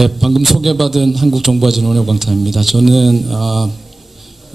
네, 방금 소개받은 한국정보화진원의 오광탄입니다. 저는 아,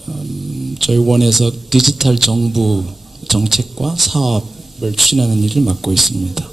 음, 저희 원에서 디지털 정부 정책과 사업을 추진하는 일을 맡고 있습니다.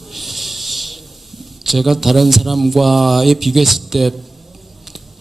제가 다른 사람과의 비교했을 때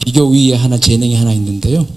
비교 위에 하나 재능이 하나 있는데요.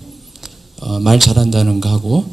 어, 말 잘한다는 거 하고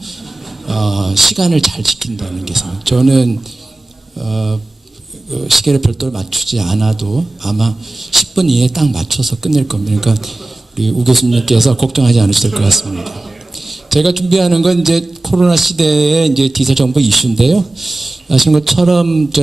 어, 시간을 잘 지킨다는 게. 저는 어, 그 시계를 별도로 맞추지 않아도 아마 10분 이내에 딱 맞춰서 끝낼 겁니다. 그러니까 우리 우 교수님께서 걱정하지 않으셔도 될 것 같습니다. 제가 준비하는 건 이제 코로나 시대의 이제 디지털 정보 이슈인데요. 아시는 것처럼 저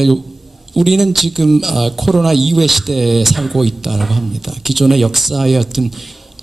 우리는 지금 아, 코로나 이후의 시대에 살고 있다고 합니다. 기존의 역사의 어떤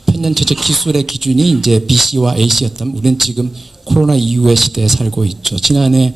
편년체적 기술의 기준이 이제 BC와 AC였다면 우리는 지금 코로나 이후의 시대에 살고 있죠. 지난해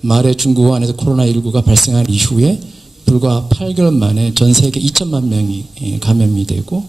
말에 중국 안에서 코로나19가 발생한 이후에 불과 8개월 만에 전 세계 2천만 명이 예, 감염이 되고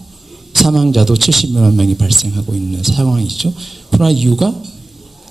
사망자도 70만 명이 발생하고 있는 상황이죠. 코로나 이후가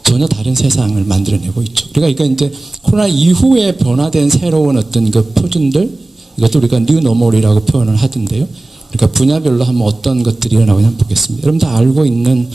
전혀 다른 세상을 만들어내고 있죠. 그러니까 이제 코로나 이후에 변화된 새로운 어떤 그 표준들 이것도 우리가 뉴 노멀이라고 표현을 하던데요. 그러니까 분야별로 한번 어떤 것들이 일어나고 한번 보겠습니다. 여러분 다 알고 있는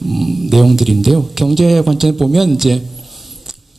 음, 내용들인데요. 경제 관점에 보면 이제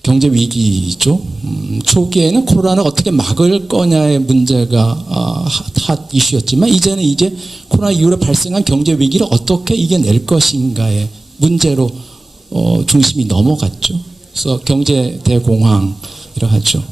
경제 위기죠. 음, 초기에는 코로나를 어떻게 막을 거냐의 문제가 아, 핫 이슈였지만 이제는 이제 코로나 이후로 발생한 경제 위기를 어떻게 이겨낼 것인가의 문제로 어, 중심이 넘어갔죠. 그래서 경제 대공황이라고 하죠.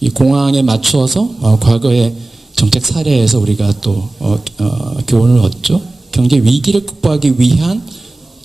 이 공황에 맞추어서 어, 과거의 정책 사례에서 우리가 또 어, 어, 교훈을 얻죠. 경제 위기를 극복하기 위한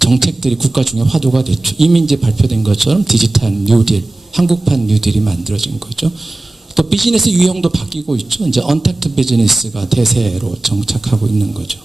정책들이 국가 중에 화두가 됐죠. 이미 이제 발표된 것처럼 디지털 뉴딜, 한국판 뉴딜이 만들어진 거죠. 또 비즈니스 유형도 바뀌고 있죠. 이제 언택트 비즈니스가 대세로 정착하고 있는 거죠.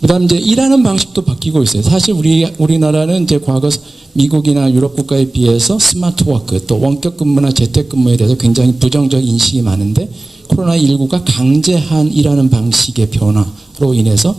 그다음 이제 일하는 방식도 바뀌고 있어요. 사실 우리 우리나라는 이제 과거 미국이나 유럽 국가에 비해서 스마트 워크 또 원격 근무나 재택 근무에 대해서 굉장히 부정적 인식이 많은데 코로나 19가 강제한 일하는 방식의 변화로 인해서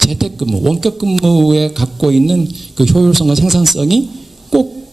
재택근무, 원격근무에 갖고 있는 그 효율성과 생산성이 꼭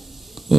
어,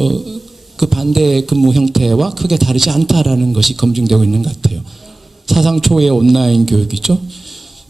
그 반대 근무 형태와 크게 다르지 않다라는 것이 검증되고 있는 것 같아요. 사상 초의 온라인 교육이죠.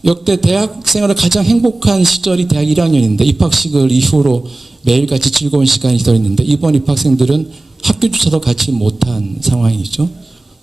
역대 대학 생활을 가장 행복한 시절이 대학 1학년인데 입학식을 이후로 매일같이 즐거운 시간이 있었는데 이번 입학생들은 학교조차도 같이 못한 상황이죠.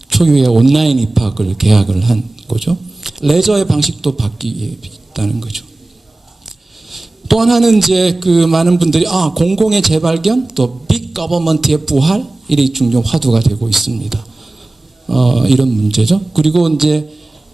초유의 온라인 입학을 계약을 한 거죠. 레저의 방식도 바뀌었다는 거죠. 또 하나는 이제 그 많은 분들이 아 공공의 재발견 또 빅 거버먼트의 부활 이리 중점 화두가 되고 있습니다. 어, 이런 문제죠. 그리고 이제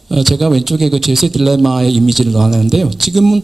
어, 제가 왼쪽에 그 제세 딜레마의 이미지를 넣었는데요. 지금은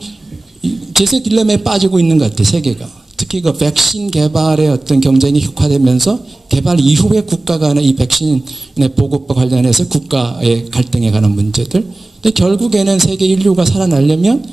제세 딜레마에 빠지고 있는 것 같아요. 세계가. 특히 그 백신 개발의 어떤 경쟁이 흑화되면서 개발 이후에 국가 간의 이 백신의 보급과 관련해서 국가의 갈등에 관한 문제들. 근데 결국에는 세계 인류가 살아나려면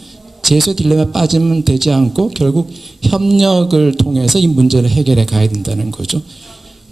제소 딜레마에 빠지면 되지 않고 결국 협력을 통해서 이 문제를 해결해 가야 된다는 거죠.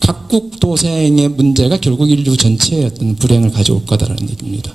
각국 도생의 문제가 결국 인류 전체의 어떤 불행을 가져올 거다라는 얘기입니다.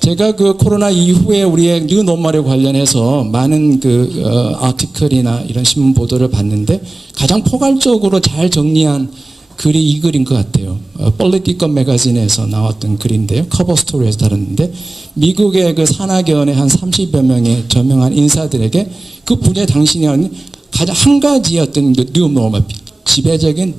제가 그 코로나 이후에 우리의 뉴 노멀에 관련해서 많은 그 어, 아티클이나 이런 신문 보도를 봤는데 가장 포괄적으로 잘 정리한 글이 이 글인 것 같아요. 어, 폴리티컬 매거진에서 나왔던 글인데요. 커버 스토리에서 다뤘는데 미국의 그 산하계원의 한 30여 명의 저명한 인사들에게 그 분야에 당신이 하는 가장 한 가지의 어떤 뉴 노멀 지배적인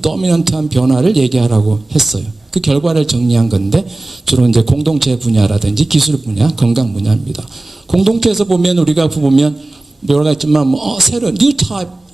도미넌트한 변화를 얘기하라고 했어요. 그 결과를 정리한 건데 주로 이제 공동체 분야라든지 기술 분야, 건강 분야입니다. 공동체에서 보면 우리가 보면 여러 가지 있지만 뭐 어, 새로운 new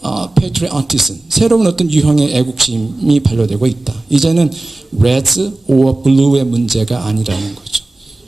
어, patriotism 새로운 어떤 유형의 애국심이 반려되고 있다. 이제는 red or blue의 문제가 아니라는 거죠.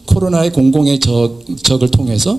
코로나의 공공의 적, 적을 통해서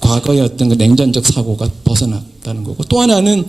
과거의 어떤 그 냉전적 사고가 벗어났다는 거고 또 하나는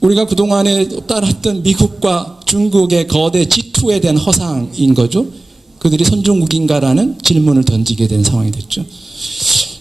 우리가 그동안에 따랐던 미국과 중국의 거대 G2에 대한 허상인 거죠. 그들이 선진국인가라는 질문을 던지게 된 상황이 됐죠.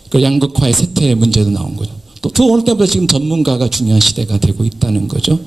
그 양극화의 쇠퇴의 문제도 나온 거죠. 또그 어느 때보다 지금 전문가가 중요한 시대가 되고 있다는 거죠.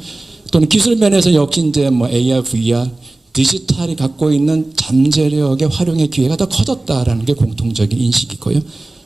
또는 기술 면에서 역시 이제 뭐 AR, VR, 디지털이 갖고 있는 잠재력의 활용의 기회가 더 커졌다라는 게 공통적인 인식이고요.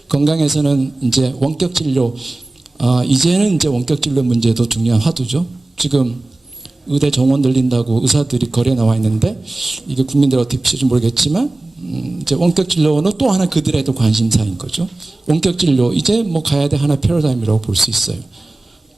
건강에서는 이제 원격 진료 아, 이제는 이제 원격 진료 문제도 중요한 화두죠. 지금 의대 정원 늘린다고 의사들이 거리에 나와 있는데 이게 국민들 어떻게 피실지 모르겠지만 음, 이제 원격 진료는 또 하나 그들의 또 관심사인 거죠. 원격 진료 이제 뭐 가야 돼 하나 패러다임이라고 볼 수 있어요.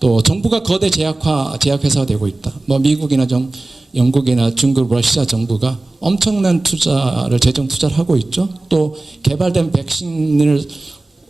또 정부가 거대 제약화 제약회사가 되고 있다. 뭐 미국이나 정, 영국이나 중국, 러시아 정부가 엄청난 투자를 재정 투자를 하고 있죠. 또 개발된 백신을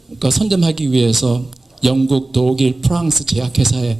그러니까 선점하기 위해서 영국, 독일, 프랑스 제약회사에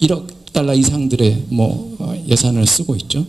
1억 달러 이상들의 뭐 어, 예산을 쓰고 있죠.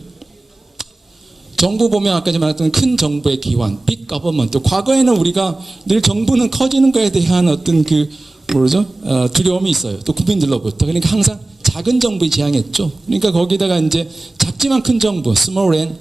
정부 보면 아까 말했던 큰 정부의 기관, 빅 거버먼트. 과거에는 우리가 늘 정부는 커지는 거에 대한 어떤 그 뭐죠? 어, 두려움이 있어요. 또 국민들로부터. 그러니까 항상 작은 정부에 지향했죠. 그러니까 거기다가 이제 작지만 큰 정부, small and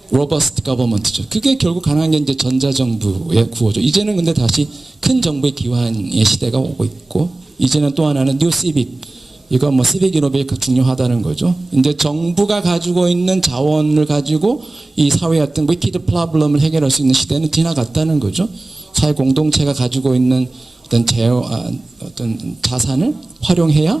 robust government죠. 그게 결국 가능한 게 이제 전자정부의 구호죠. 이제는 근데 다시 큰 정부의 기환의 시대가 오고 있고, 이제는 또 하나는 뉴 시빅. 이거 뭐 시빅 이노베이크 중요하다는 거죠. 이제 정부가 가지고 있는 자원을 가지고 이 사회의 어떤 위키드 프로블럼을 해결할 수 있는 시대는 지나갔다는 거죠. 사회 공동체가 가지고 있는 어떤 제 아, 어떤 자산을 활용해야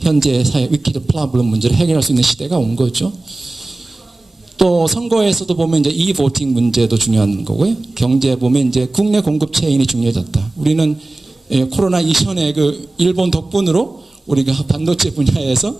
현재 사회 위키드 프로블럼 문제를 해결할 수 있는 시대가 온 거죠. 또 선거에서도 보면 이제 이 보팅 문제도 중요한 거고요. 경제 보면 이제 국내 공급 체인이 중요해졌다. 우리는 예, 코로나 이전에 그 일본 덕분으로 우리가 반도체 분야에서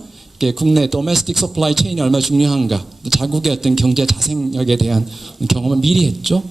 국내 도메스틱 서플라이 체인이 얼마나 중요한가, 자국의 어떤 경제 자생력에 대한 경험을 미리 했죠.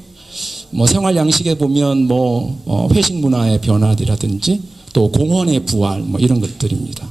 뭐 생활 양식에 보면 뭐 어, 회식 문화의 변화라든지 또 공원의 부활 뭐 이런 것들입니다.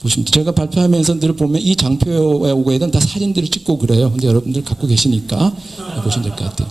보시면 제가 발표하면서 늘 보면 이 장표에 오고 다 사진들을 찍고 그래요. 근데 여러분들 갖고 계시니까 보시면 될 것 같아요.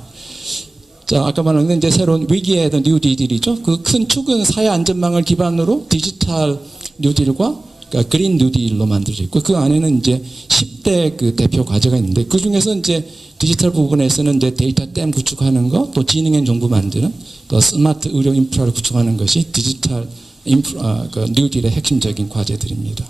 자, 아까 말한 이제 새로운 위기의 뉴딜이죠. 그 큰 축은 사회 안전망을 기반으로 디지털 뉴딜과 그러니까 그린 뉴딜로 만들어져 있고 그 안에는 이제 10대 그 대표 과제가 있는데 그 중에서 이제 디지털 부분에서는 이제 데이터 댐 구축하는 거, 또 지능형 정부 만드는, 또 스마트 의료 인프라를 구축하는 것이 디지털 인프라, 아, 그 뉴딜의 핵심적인 과제들입니다.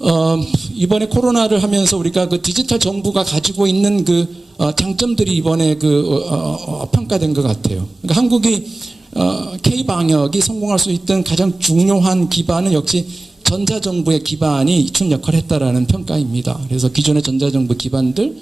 어, 이번에 코로나를 하면서 우리가 그 디지털 정부가 가지고 있는 그 어, 장점들이 이번에 그 어, 어, 어 평가된 것 같아요. 그러니까 한국이 어, K 방역이 성공할 수 있던 가장 중요한 기반은 역시 전자정부의 기반이 이춘 역할을 했다라는 평가입니다. 그래서 기존의 전자정부 기반들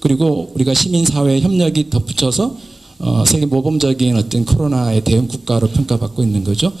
그리고 우리가 시민사회 협력이 덧붙여서 어, 세계 모범적인 어떤 코로나의 대응 국가로 평가받고 있는 거죠.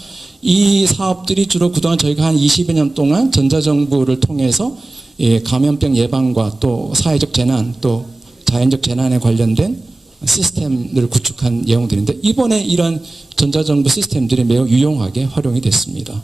이 사업들이 주로 그동안 저희가 한 20여 년 동안 전자정부를 통해서 예, 감염병 예방과 또 사회적 재난 또 자연적 재난에 관련된 시스템을 구축한 내용들인데 이번에 이런 전자정부 시스템들이 매우 유용하게 활용이 됐습니다.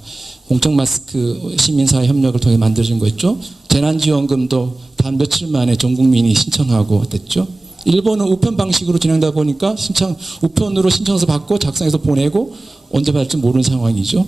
공적 마스크 시민사회 협력을 통해 만들어진 거였죠. 재난지원금도 단 며칠 만에 전 국민이 신청하고 됐죠. 일본은 우편 방식으로 진행되다 보니까 신청 우편으로 신청서 받고 작성해서 보내고 언제 받을지 모르는 상황이죠.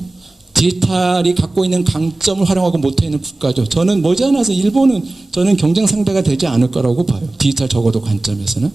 디지털이 갖고 있는 강점을 활용하고 못하는 국가죠. 저는 머지않아서 일본은 저는 경쟁 상대가 되지 않을 거라고 봐요. 디지털 적어도 관점에서는.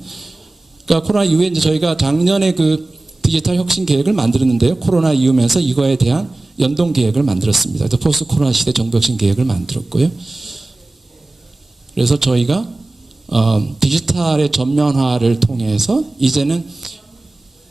그러니까 코로나 이후에 이제 저희가 작년에 그 디지털 혁신 계획을 만들었는데요. 코로나 이후면서 이거에 대한 연동 계획을 만들었습니다. 포스트 코로나 시대 정부 혁신 계획을 만들었고요. 그래서 저희가 어, 디지털의 전면화를 통해서 이제는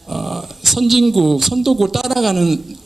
어, 선진국, 선도국을 따라가는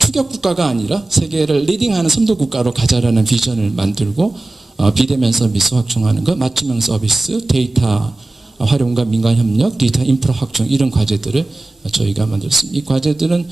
추격 국가가 아니라 세계를 리딩하는 선도 국가로 가자라는 비전을 만들고 어, 비대면 서비스 확충하는 것, 맞춤형 서비스, 데이터 활용과 민간 협력, 디지털 인프라 확충 이런 과제들을 저희가 만들었습니다. 이 과제들은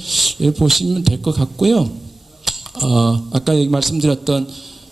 보시면 될 것 같고요. 어, 아까 말씀드렸던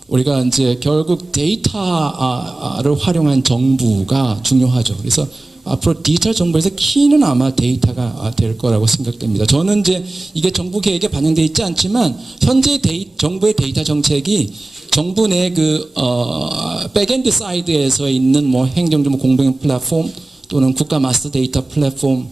우리가 이제 결국 데이터를 활용한 정부가 중요하죠. 그래서 앞으로 디지털 정부에서 키는 아마 데이터가 될 거라고 생각됩니다. 저는 이제 이게 정부 계획에 반영되어 있지 않지만 현재 데이, 정부의 데이터 정책이 정부 내그 어, 백엔드 사이드에서 있는 뭐 행정정보 공동 플랫폼 또는 국가 마스터 데이터 플랫폼이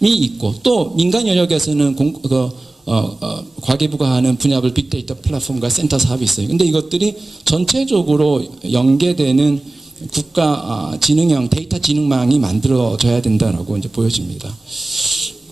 있고 또 민간 영역에서는 공, 그, 어, 어, 과기부가 하는 분야별 빅데이터 플랫폼과 센터 사업이 있어요. 근데 이것들이 전체적으로 연계되는 국가 아, 지능형 데이터 지능망이 만들어져야 된다라고 이제 보여집니다.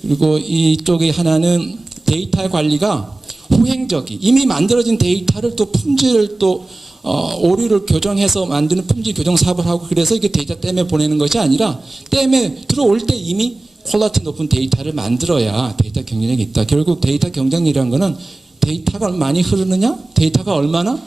그리고 이쪽에 하나는 데이터 관리가 후행적이 이미 만들어진 데이터를 또 품질을 또 어, 오류를 교정해서 만드는 품질 교정 사업을 하고 그래서 이게 데이터 댐에 보내는 것이 아니라 댐에 들어올 때 이미 퀄러티 높은 데이터를 만들어야 데이터 경쟁력이 있다. 결국 데이터 경쟁력이라는 것은 데이터가 많이 흐르느냐, 데이터가 얼마나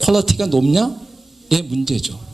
퀄러티가 높냐의 문제죠.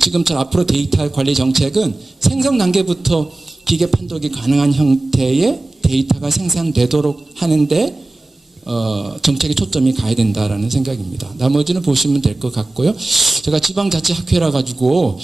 지금처럼 앞으로 데이터 관리 정책은 생성 단계부터 기계 판독이 가능한 형태의 데이터가 생산되도록 하는데 어, 정책의 초점이 가야 된다라는 생각입니다. 나머지는 보시면 될 것 같고요. 제가 지방자치학회라 가지고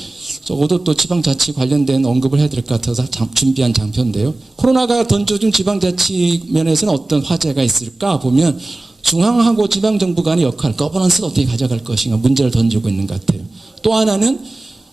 적어도 또 지방자치 관련된 언급을 해야 될 것 같아서 장- 준비한 장표인데요. 코로나가 던져준 지방자치 면에서는 어떤 화제가 있을까 보면 중앙하고 지방정부 간의 역할, 거버넌스를 어떻게 가져갈 것인가 문제를 던지고 있는 것 같아요. 또 하나는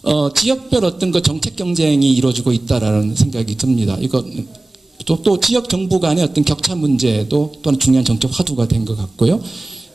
어, 지역별 어떤 그 정책 경쟁이 이루어지고 있다라는 생각이 듭니다. 이거 또, 또 지역 정부 간의 어떤 격차 문제도 또한 중요한 정책 화두가 된 것 같고요.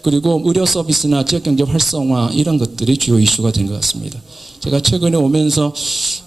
그리고 의료 서비스나 지역 경제 활성화 이런 것들이 주요 이슈가 된 것 같습니다. 제가 최근에 오면서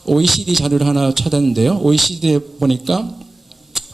OECD 자료를 하나 찾았는데요. OECD에 보니까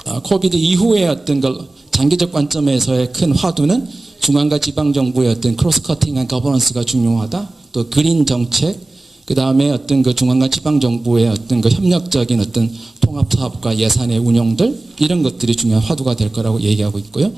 아, 코비드 이후의 어떤 그 장기적 관점에서의 큰 화두는 중앙과 지방 정부의 어떤 크로스 커팅한 거버넌스가 중요하다. 또 그린 정책, 그 다음에 어떤 그 중앙과 지방 정부의 어떤 그 협력적인 어떤 통합 사업과 예산의 운영들 이런 것들이 중요한 화두가 될 거라고 얘기하고 있고요.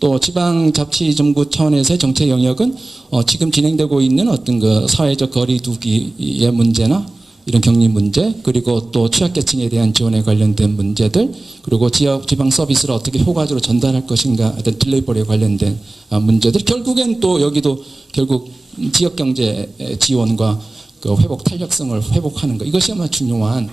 또 지방 자치 정부 차원에서의 정책 영역은 어, 지금 진행되고 있는 어떤 그 사회적 거리두기의 문제나 이런 격리 문제 그리고 또 취약계층에 대한 지원에 관련된 문제들 그리고 지역 지방 서비스를 어떻게 효과적으로 전달할 것인가 어떤 딜레이버리에 관련된 아, 문제들 결국엔 또 여기도 결국 지역 경제 지원과 그 회복 탄력성을 회복하는 것 이것이 아마 중요한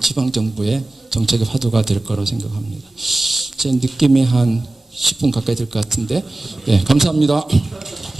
지방 정부의 정책의 화두가 될 거라고 생각합니다. 제 느낌이 한 10분 가까이 될 것 같은데 예 감사합니다.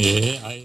예,